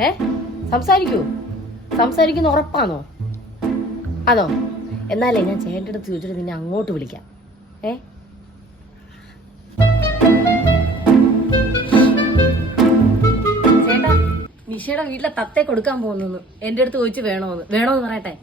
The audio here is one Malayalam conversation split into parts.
ഏ? സംസാരിക്കൂ. സംസാരിക്കുന്ന ഉറപ്പാണോ? അതോ എന്നാലേ ഞാൻ ചേട്ടന്റെ അടുത്ത് ചോദിച്ചിട്ട് നിന്നെ അങ്ങോട്ട് വിളിക്കാം. ഏ? ചേട്ടാ നിഷയുടെ വീട്ടിലെ തത്തെ കൊടുക്കാൻ പോകുന്നു എന്റെ അടുത്ത് ചോദിച്ചു വേണോന്ന്. വേണോന്ന് പറയട്ടെ?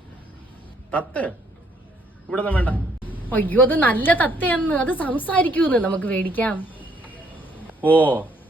തത്ത്? ഇവിടെ വേണ്ട. അയ്യോ അത് നല്ല തത്തയെന്ന് അത് സംസാരിക്കൂന്ന്. നമുക്ക് മേടിക്കാം ഓ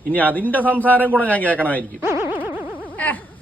ഇനി അതിന്റെ സംസാരം കൂടെ ഞാൻ കേൾക്കണമായിരിക്കും.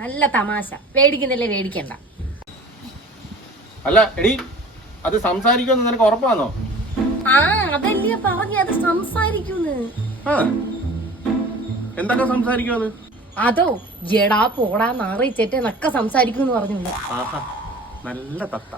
നല്ല തമാശ. പേടിക്കുന്നില്ലേ പേടിക്കണ്ട. അല്ല എടി അത് സംസാരിക്കുമെന്ന് നിനക്ക് ഉറപ്പാണോ ആ അതല്ലേ പറഞ്ഞ അത് സംസാരിക്കൂന്ന്. എന്തൊക്കെ സംസാരിക്കും അത്? അതോ എടാ പോടാ നാറിച്ചേറ്റെ നക്ക സംസാരിക്കൂന്ന് പറഞ്ഞു ആഹാ നല്ല തത്ത.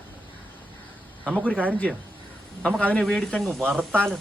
നമുക്കൊരു കാര്യം ചെയ്യാം. നമുക്ക് അതിനെ മേടിച്ചങ്ങ് വറുത്താലോ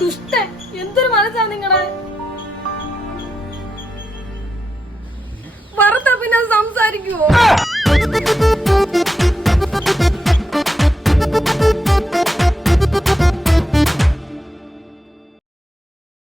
ദുഷ്ട എന്തൊരു മനസ്സാണ് നിങ്ങളെ?